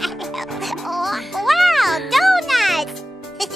Oh, wow, donuts!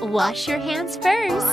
Wash your hands first.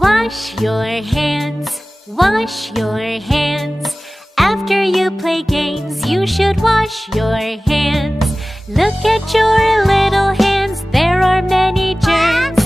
Wash your hands, wash your hands. After you play games, you should wash your hands. Look at your little hands, there are many germs.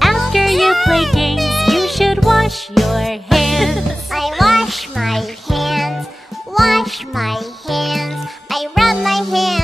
After you play games, you should wash your hands. I wash my hands, wash my hands my hand.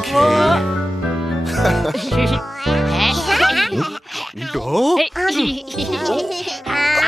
오케이. 너? 어? 어? 어?